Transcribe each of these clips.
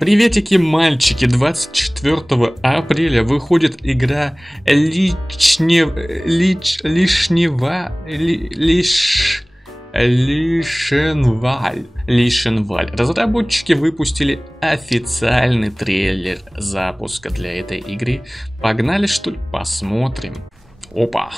Приветики, мальчики! 24 апреля выходит игра Личне... Лич... Лишнева... Ли... Лиш... Лишенваль. Лишенваль. Разработчики выпустили официальный трейлер запуска для этой игры. Погнали, что ли? Посмотрим. Опа.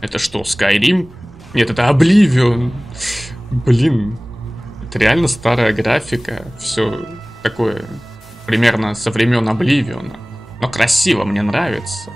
Это что, Skyrim? Нет, это Oblivion. Блин. Это реально старая графика. Все такое примерно со времен Обливиона. Но красиво, мне нравится.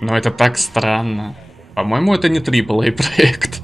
Но это так странно. По-моему, это не AAA проект.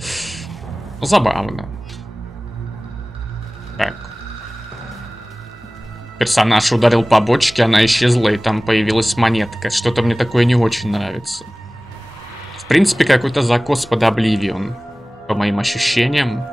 Забавно. Так. Персонаж ударил по бочке, она исчезла, и там появилась монетка. Что-то мне такое не очень нравится. В принципе, какой-то закос под Обливион. По моим ощущениям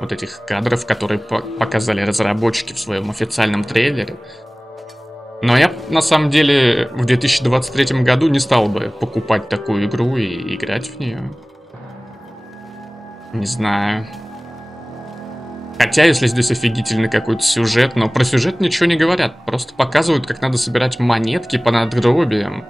вот этих кадров, которые показали разработчики в своем официальном трейлере. Но я, на самом деле, в 2023 году не стал бы покупать такую игру и играть в нее. Не знаю. Хотя, если здесь офигительный какой-то сюжет, но про сюжет ничего не говорят. Просто показывают, как надо собирать монетки по надгробиям.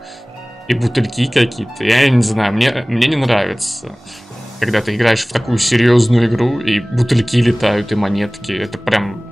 И бутыльки какие-то. Я не знаю, мне, мне не нравится когда ты играешь в такую серьезную игру, и бутыльки летают, и монетки, это прям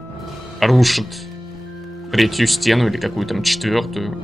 рушит третью стену или какую там четвертую.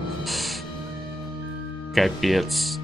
Капец.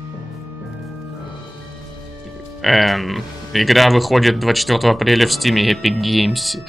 Эм, игра выходит 24 апреля в Steam Epic Games.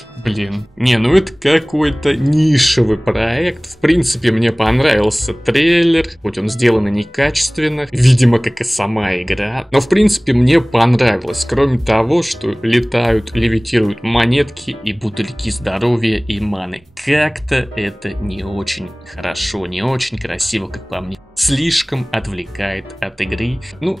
Блин, не, ну это какой-то нишевый проект. В принципе, мне понравился трейлер, хоть он сделан и некачественно, видимо, как и сама игра. Но, в принципе, мне понравилось, кроме того, что летают, левитируют монетки и бутыльки здоровья и маны. Как-то это не очень хорошо, не очень красиво, как по мне слишком отвлекает от игры. Ну,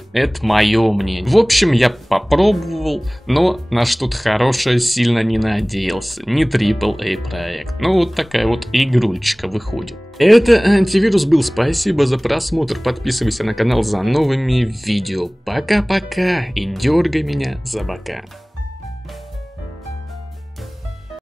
это мое мнение. В общем, я попробовал, но на что-то хорошее сильно не надеялся. Не AAA проект. Ну, вот такая вот игрульчика выходит. Это антивирус был. Спасибо за просмотр. Подписывайся на канал за новыми видео. Пока-пока и дергай меня за бока.